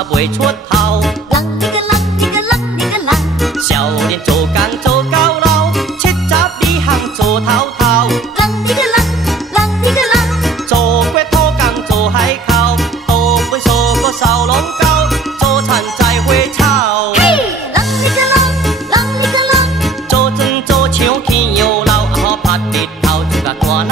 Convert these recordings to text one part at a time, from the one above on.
啊未出头。人你个人，你个人，你个人，少年做工做到老，七十二行做头头。人你个人，人你个人，做过土工做海口，多本数个扫龙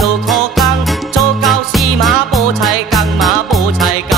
做苦工，做到死嘛无菜工嘛无菜工，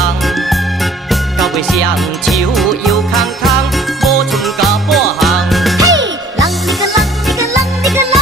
到尾双手又空空，无剩甲半项，嘿，人你个人，你个人，你个人，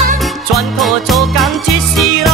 全靠做工一世人，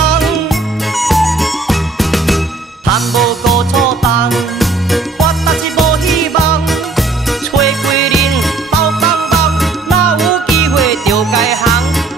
赚无顾错当，发达是无希望，找几年斗帮忙，哪有机会着改行？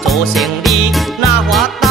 做生意哪发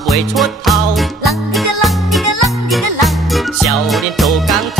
人啊未出头，人，人你个人，一个人，一个人，少年做工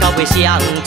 Cậu bị siêng.